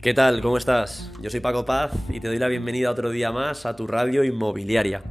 ¿Qué tal? ¿Cómo estás? Yo soy Paco Paz y te doy la bienvenida otro día más a tu radio inmobiliaria.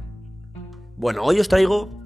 Bueno, hoy os traigo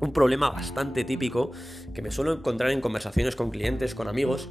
un problema bastante típico que me suelo encontrar en conversaciones con clientes, con amigos,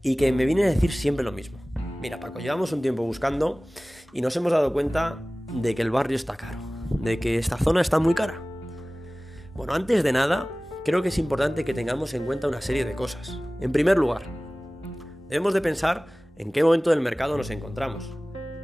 y que me viene a decir siempre lo mismo. Mira, Paco, llevamos un tiempo buscando y nos hemos dado cuenta de que el barrio está caro, de que esta zona está muy cara. Bueno, antes de nada, creo que es importante que tengamos en cuenta una serie de cosas. En primer lugar, debemos de pensar ¿En qué momento del mercado nos encontramos?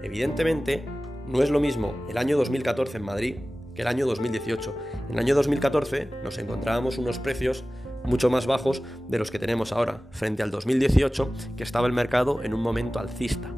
Evidentemente, no es lo mismo el año 2014 en Madrid que el año 2018. En el año 2014 nos encontrábamos unos precios mucho más bajos de los que tenemos ahora, frente al 2018, que estaba el mercado en un momento alcista.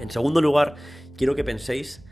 En segundo lugar, quiero que penséis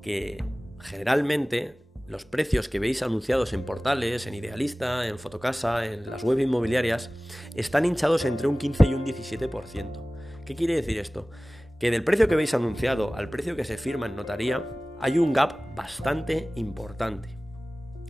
que generalmente los precios que veis anunciados en portales, en Idealista, en Fotocasa, en las web inmobiliarias, están hinchados entre un 15 y un 17%. ¿Qué quiere decir esto? Que del precio que veis anunciado al precio que se firma en notaría hay un gap bastante importante.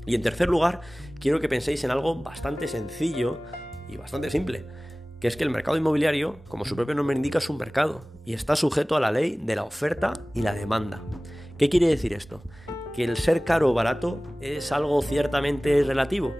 Y en tercer lugar, quiero que penséis en algo bastante sencillo y bastante simple, que es que el mercado inmobiliario, como su propio nombre indica, es un mercado y está sujeto a la ley de la oferta y la demanda. ¿Qué quiere decir esto? Que el ser caro o barato es algo ciertamente relativo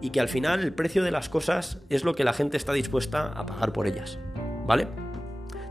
y que al final el precio de las cosas es lo que la gente está dispuesta a pagar por ellas. ¿Vale?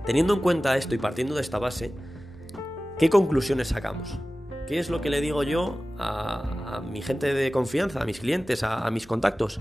Teniendo en cuenta esto y partiendo de esta base, ¿qué conclusiones sacamos? ¿Qué es lo que le digo yo a, mi gente de confianza, a mis clientes, a, mis contactos?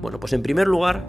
Bueno, pues en primer lugar,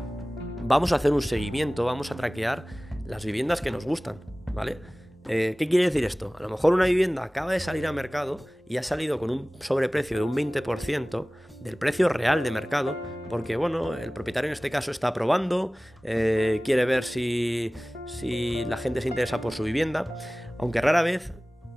vamos a hacer un seguimiento, vamos a traquear las viviendas que nos gustan, ¿vale? Eh, ¿Qué quiere decir esto? A lo mejor una vivienda acaba de salir al mercado y ha salido con un sobreprecio de un 20% del precio real de mercado, porque bueno, el propietario en este caso está probando, eh, quiere ver si, si la gente se interesa por su vivienda, aunque rara vez,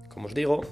como os digo,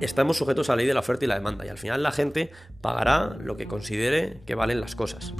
estamos sujetos a la ley de la oferta y la demanda, y al final la gente pagará lo que considere que valen las cosas.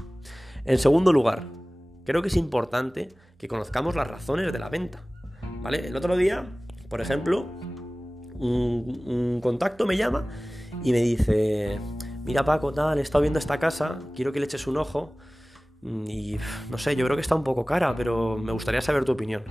En segundo lugar, creo que es importante que conozcamos las razones de la venta. El otro día, por ejemplo, un, contacto me llama y me dice, mira Paco, tal, he estado viendo esta casa, quiero que le eches un ojo mm, y no sé, yo creo que está un poco cara, pero me gustaría saber tu opinión.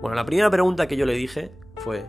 Bueno, la primera pregunta que yo le dije fue,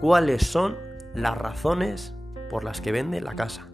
¿cuáles son las razones por las que vende la casa?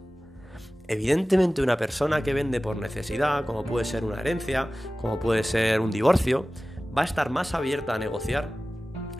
Evidentemente una persona que vende por necesidad, como puede ser una herencia, como puede ser un divorcio, va a estar más abierta a negociar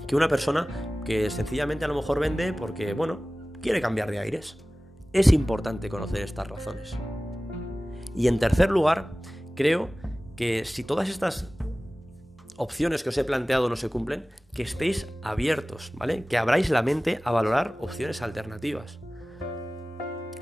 que una persona que sencillamente a lo mejor vende porque, bueno, quiere cambiar de aires. Es importante conocer estas razones. Y en tercer lugar, creo que si todas estas opciones que os he planteado no se cumplen, que estéis abiertos, ¿vale? Que abráis la mente a valorar opciones alternativas.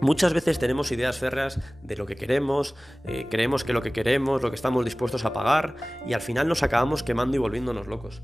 Muchas veces tenemos ideas férreas de lo que queremos, eh, creemos que lo que queremos, lo que estamos dispuestos a pagar, y al final nos acabamos quemando y volviéndonos locos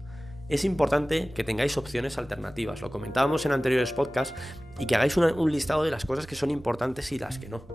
es importante que tengáis opciones alternativas. Lo comentábamos en anteriores podcasts y que hagáis un listado de las cosas que son importantes y las que no.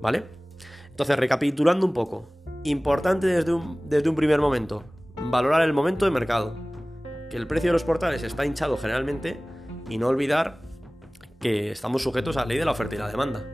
¿Vale? Entonces, recapitulando un poco. Importante desde un, desde un primer momento. Valorar el momento de mercado. Que el precio de los portales está hinchado generalmente. Y no olvidar que estamos sujetos a la ley de la oferta y la demanda.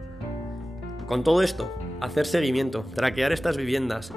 Con todo esto, hacer seguimiento, traquear estas viviendas,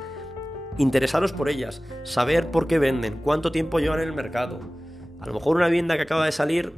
interesaros por ellas, saber por qué venden, cuánto tiempo llevan en el mercado. A lo mejor una vivienda que acaba de salir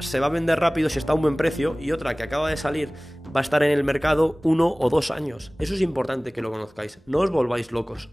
se va a vender rápido si está a un buen precio y otra que acaba de salir va a estar en el mercado uno o dos años. Eso es importante que lo conozcáis, no os volváis locos.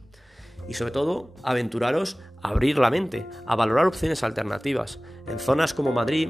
Y sobre todo, aventuraros a abrir la mente, a valorar opciones alternativas. En zonas como Madrid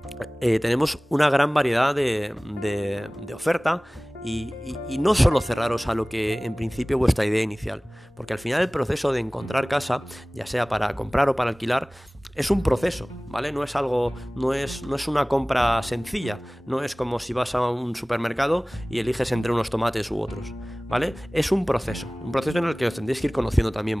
eh, tenemos una gran variedad de, de oferta y, no solo cerraros a lo que en principio vuestra idea inicial, porque al final el proceso de encontrar casa, ya sea para comprar o para alquilar, es un proceso, ¿vale? No es algo, no es, no es una compra sencilla, no es como si vas a un supermercado y eliges entre unos tomates u otros, ¿vale? Es un proceso, un proceso en el que os tendréis que ir conociendo también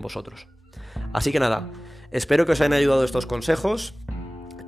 vosotros. Así que nada, espero que os hayan ayudado estos consejos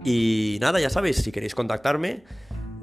y nada, ya sabéis, si queréis contactarme,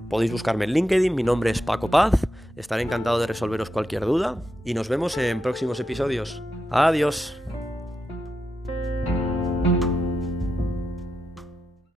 Podéis buscarme en LinkedIn, mi nombre es Paco Paz, estaré encantado de resolveros cualquier duda y nos vemos en próximos episodios. Adiós.